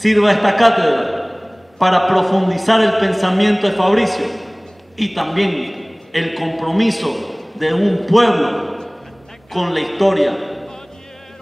sirva esta cátedra para profundizar el pensamiento de Fabricio y también el compromiso de un pueblo con la historia,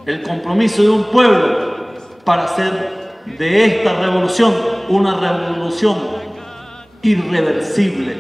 el compromiso de un pueblo para hacer de esta revolución una revolución irreversible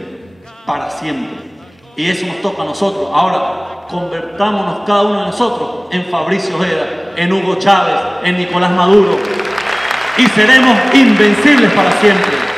para siempre. Y eso nos toca a nosotros. Ahora, convertámonos cada uno de nosotros en Fabricio Ojeda, en Hugo Chávez, en Nicolás Maduro. Y seremos invencibles para siempre.